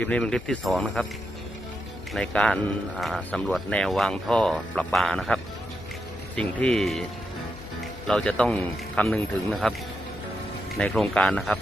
ลิปนี้เป็นคลิปที่สองนะครับ ในการสำรวจแนววางท่อประปานะครับ สิ่งที่เราจะต้องคำนึงถึงนะครับ ในโครงการนะครับ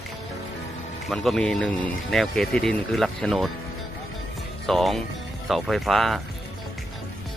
มันก็มีหนึ่งแนวเขตที่ดินคือหลักโฉนดสองเสาไฟฟ้า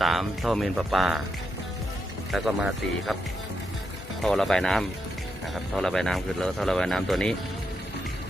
สามท่อเมนประปา แล้วก็มาสี่ครับท่อระบายน้ำนะครับท่อระบายน้ำคือแล้วท่อระบายน้ำตัวนี้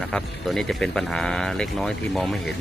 นะครับ ตัวนี้จะเป็นปัญหาเล็กน้อยที่มองไม่เห็น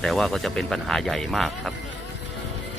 แต่ว่าก็จะเป็นปัญหาใหญ่มากครับ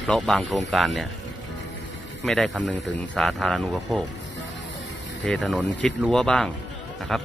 เพราะบางโครงการเนี่ยไม่ได้คำนึงถึงสาธารณูปโภค เทถนนชิดรั้วบ้างนะครับ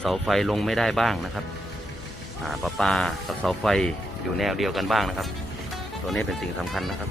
เสาไฟลงไม่ได้บ้างนะครับประปากับเสาไฟอยู่แนวเดียวกันบ้างนะครับ ตัวนี้เป็นสิ่งสำคัญนะครับ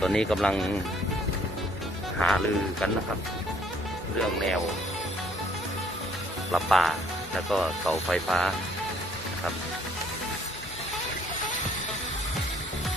ตอนนี้กำลังหาลือกันนะครับ เรื่องแนว ประปา แล้วก็เสาไฟฟ้านะครับ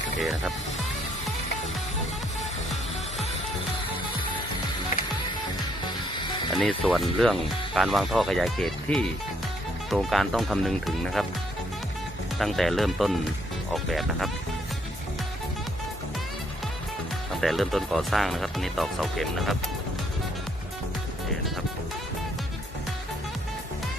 โอเคนะครับ อันนี้ส่วนเรื่องการวางท่อขยายเขตที่โครงการต้องคำนึงถึงนะครับ ตั้งแต่เริ่มต้นออกแบบนะครับ ตั้งแต่เริ่มต้นก่อสร้างนะครับอันนี้ตอกเสาเข็มนะครับโอเคนะครับ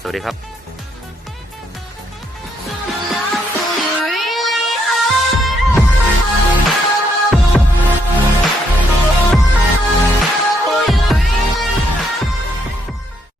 สวัสดีครับ